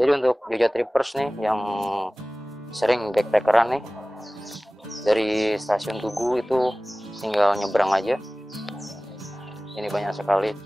jadi untuk Jogja Trippers nih yang sering backpackeran nih dari stasiun Tugu itu tinggal nyebrang aja. Ini banyak sekali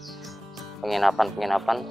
penginapan-penginapan.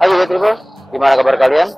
Hai Jogja Trippers. Gimana kabar kalian?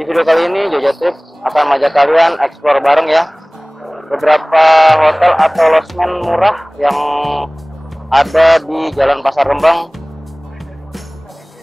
Di video kali ini Jogja Trip akan mengajak kalian explore bareng ya. Beberapa hotel atau losmen murah yang ada di Jalan Pasar Kembang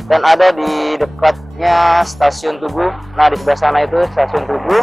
dan ada di dekatnya stasiun Tugu. Nah, di sebelah sana itu stasiun Tugu.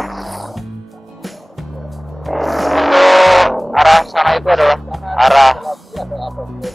Untuk arah sana itu adalah arah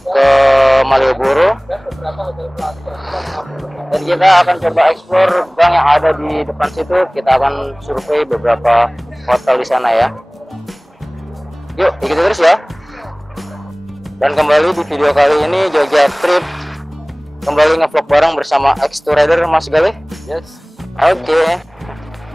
ke Malioboro. Dan kita akan coba explore gang yang ada di depan situ. Kita akan survei beberapa hotel di sana ya. Yuk, ikuti terus ya. Dan kembali di video kali ini Jogja Trip kembali ngevlog bareng bersama X Rider Mas Gale. Yes. Oke. Okay.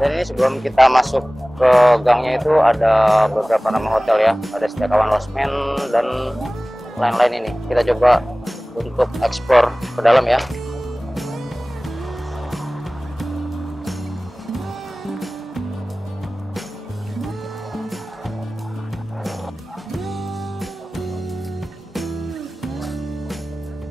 Dan ini sebelum kita masuk ke gangnya itu ada beberapa nama hotel ya. Ada Setiakawan Losmen dan lain-lain ini. Kita coba untuk ekspor ke dalam ya.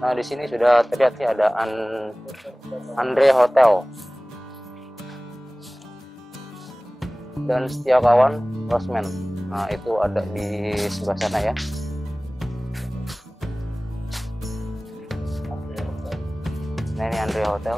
Nah, di sini sudah terlihat sih ada An Andre Hotel. Dan setia kawan Rosman. Nah, itu ada di sebelah sana ya. Nah, ini Andre Hotel.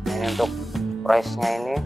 Nah, ini untuk price-nya ini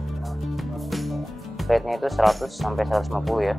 rate-nya itu 100 sampai 150 ya.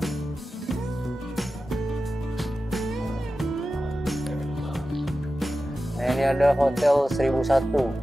Nah, ini ada hotel 1001.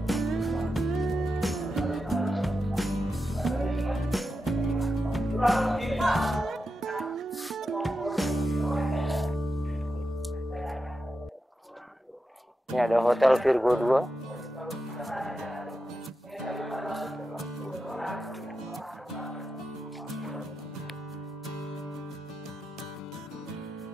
Ini ada hotel Virgo 2.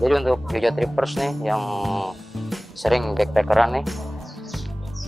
Jadi untuk Jogja Trippers nih yang sering backpackeran nih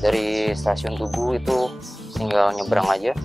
dari stasiun Tugu itu tinggal nyebrang aja.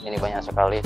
Ini banyak sekali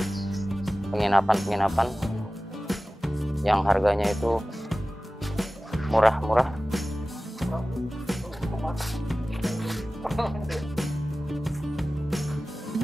penginapan-penginapan yang harganya itu murah-murah.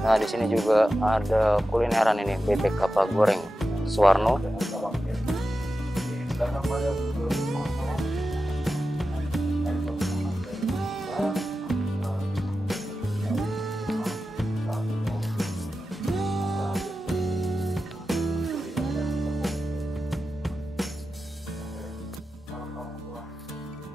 Nah di sini juga ada kulineran ini bebek kapal goreng Suwarno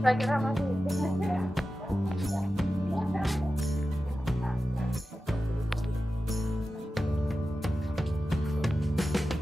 Saya kira masih.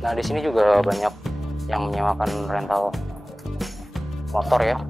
Nah, di sini juga banyak yang menyewakan rental motor ya.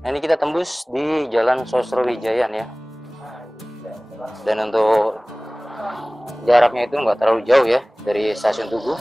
Nah, ini kita tembus di Jalan Sosrowijayan ya. Dan untuk jaraknya itu nggak terlalu jauh ya dari stasiun Tugu.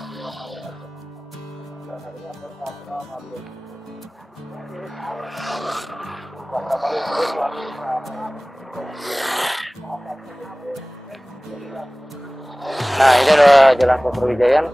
Nah, ini adalah Jalan Purwijayan.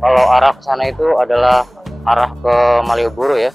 Kalau arah ke sana itu adalah arah ke Malioboro ya.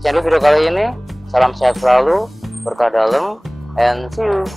Dulu video kali ini. Salam sehat selalu, berkah dalam, and see you.